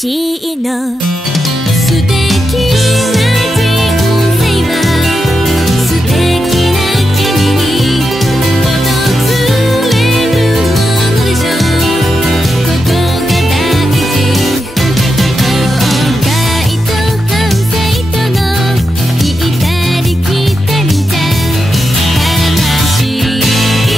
しいの。